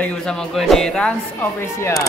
lagi bersama gue di Rans Official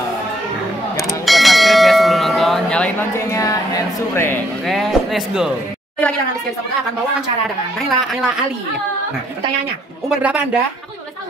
Jangan lupa subscribe ya sebelum nonton Nyalain loncengnya and subrek Oke, let's go Lagi dengan Rizky Sabda akan bawa wawancara dengan Naila Naila Ali. Nah, pertanyaannya, umur berapa Anda?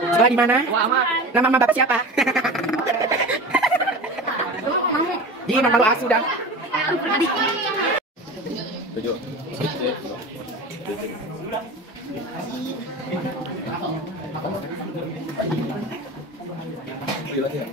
Sekolah di mana? Nama mama bapak siapa? Di Imam Malu Asu dan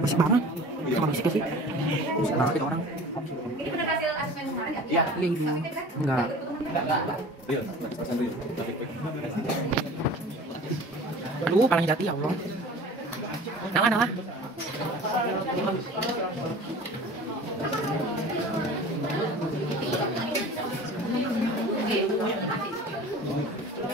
Musik banget. Sama musik sih. Musik banget orang. Ini benar hasil asesmen kemarin ya? Iya, ibu. Enggak. Aduh, paling jati ya Allah.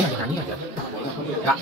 Nala, nala. Nanya, nanya ya. Enggak.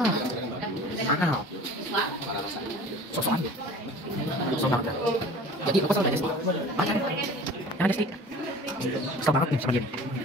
Ah. Mahal. Sosokan. Kesel banget nih sama dia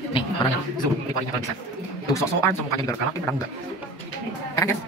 nih. Orangnya. Zoom, di palingnya kalau bisa. Tuh, sok-sokan sama mukanya biar galak, padahal enggak. Kan guys?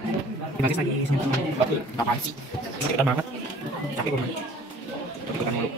Dibagi lagi senyum-senyum. Apaan sih? Ini banget. Capek gue mah. Bukan mulu.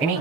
Ini.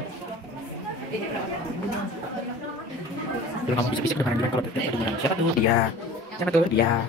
Udah ngomong bisik-bisik udah kadang kalau kedengeran. Siapa tuh? Dia. Siapa tuh? Dia.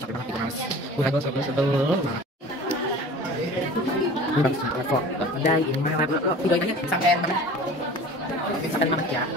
Capek banget mas. Gue sebel sebel sebel banget. Ini sampai mana? Sampai mana ya?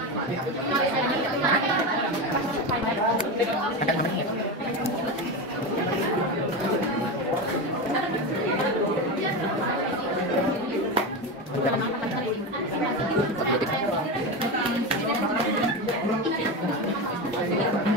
Hah? Sampai mana ya? Satu detik. Eh, ada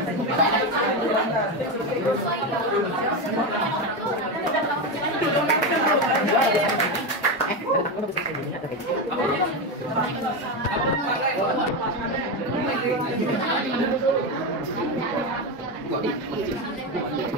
takut bisa kayak gini ada kayak gini.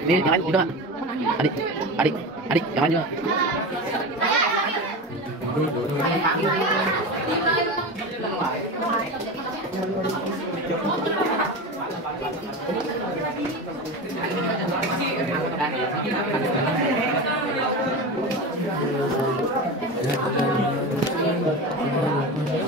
Ini jangan udah. Adik, adik, adik, jangan juga.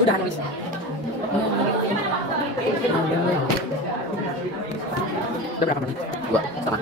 Udah habis. Udah berapa menit? Dua, setengah.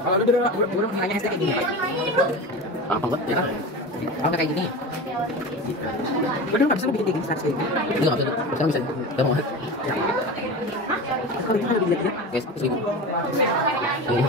Kalau lu udah udah nanya SD kayak gini, Pak. Apa? Ya kan? Kalau kayak gini. Udah nggak bisa lu bikin kayak gini kayak gini. Iya nggak bisa. Bisa bisa. Gak mau. Kalau gimana ya? Guys, seribu. Seribu.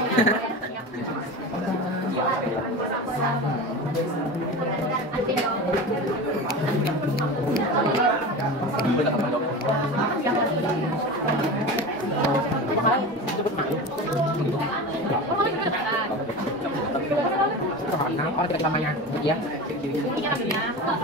Kalau tidak namanya ya.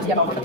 Siapa mau ya.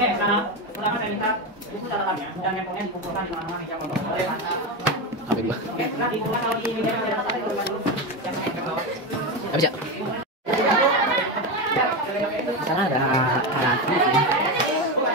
Eh, pertama saya minta buku catatannya dan handphonenya dikumpulkan di mana-mana yang mau boleh kalau. Habis ya? Sana ada karate sih.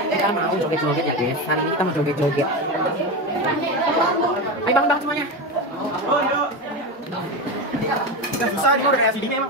Kita mau joget-joget ya guys. Hari ini kita mau joget-joget. Ayo bang bang semuanya. Udah susah gue udah kasih emang.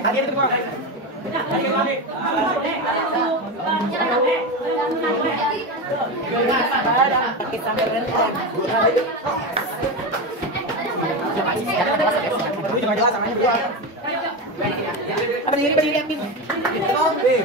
Tadi itu ada ya. Juga jelas namanya dua. Berdiri lu. Oh, kalau kalian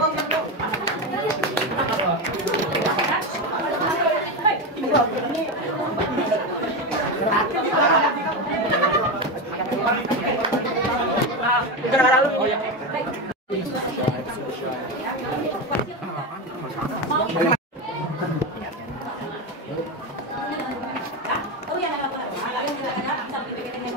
sudah bentuk kelompok kuning, makanya dia Nah, karena tidak ada laptop, berarti kalian buat PPT handphone masing-masing dulu. Sudah kan? Hari Selasa, sudah siap presentasi. Berarti masing-masing kelompok harus membawa laptop.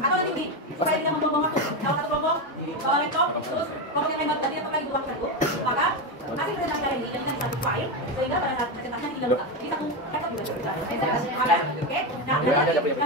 Atau nanti begini, supaya tidak membuang waktu. Kalau satu kelompok bawa laptop, terus kelompok yang lain berarti laptop lagi buang satu, maka hasil presentasi kalian ini jadikan di satu file, sehingga pada saat presentasinya tinggal buka. Di satu laptop juga bisa. Oke? Oke? Nah, nanti yang bikin sekarang yang rendah, tinggal disatukan ke file lagi. Nanti kalau laptop Pak, tidak, langsung bisa ya. Nah, biasanya kalau laptop bisa ditulis dulu, sehingga ada tinggal balik. Paham ya? Oke.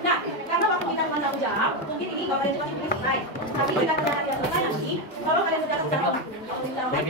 Nah, karena waktu kita cuma satu jam, mungkin ini kalau kalian masih belum selesai. Tapi kita sudah tidak selesai nanti, kalau kalian sudah secara online, kalau bisa online,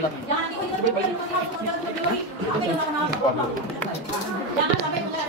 jangan sampai kita.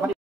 Kita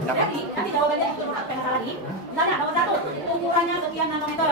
Jadi, nanti jawabannya itu lagi. Misalnya, nomor satu, ukurannya sekian nanometer.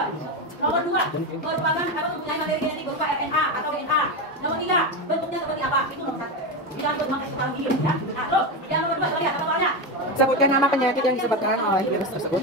Nomor dua, merupakan apa mempunyai materi genetik berupa RNA atau DNA. Nomor tiga, bentuknya seperti apa? Itu nomor satu. Tidak. Ya. Nah, terus, yang nomor dua, apa? Sebutkan nama penyakit yang disebabkan oleh virus tersebut.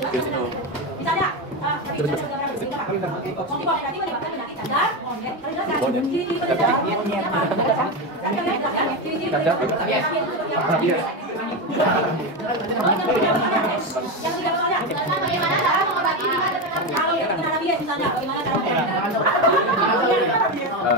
Misalnya, uh,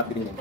kan?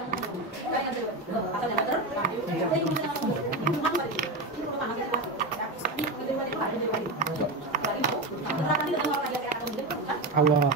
Allah.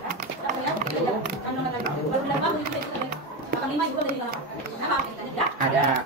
Ada.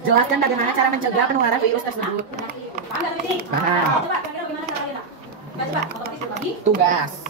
Jelaskan bagaimana cara mencegah penularan virus tersebut. Paham. Tugas.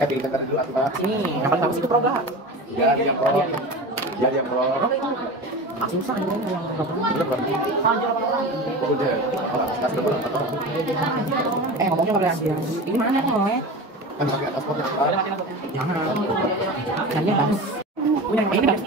eh kita dulu aku bahas Ini yang paling bagus itu program. ya dia pro ya dia pro ah, ini yang program. udah atau Eh ngomongnya pada dia. Ini mana nih? kan pakai atas pokoknya Jangan. Kalian bahas. Punya ini kan?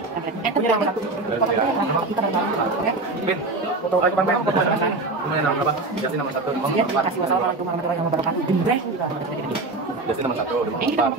Eh, punya yang satu. Kita ada Oke. Bin foto foto aja sana lumayan nama nomor satu demam Ya, empat kasih wassalamualaikum warahmatullahi wabarakatuh. Jembreh. Jasin nomor satu empat.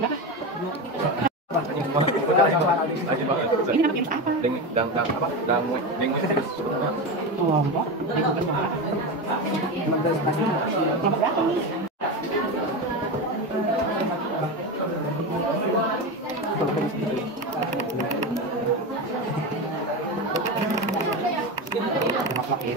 Ini nama virus apa? Deng, dang, dang, apa? Dang, deng, Kelompok. Kelompok berapa nih? Kelompok virus. Pakai.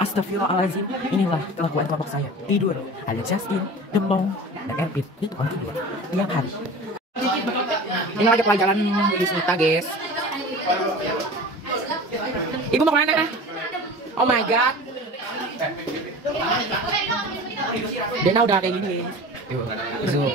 Astagfirullahaladzim, inilah kelakuan kelompok saya. Tidur, ada Justin, Demong, dan Erpin. Itu orang tidur. Tiap hari. Ini lagi pelajaran di Smita, guys. Ibu mau ke mana? Oh my god. Dena udah kayak gini. Tuh, Zoom.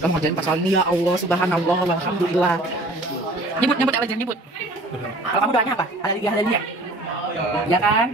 Kamu ngerjain pasal ini ya Allah, subhanallah, alhamdulillah. Nyebut, nyebut, apa nyebut? Kalau kamu doanya apa? Ada tiga, ada dia. Ya kan?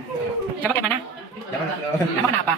Coba kayak mana? Emang kenapa?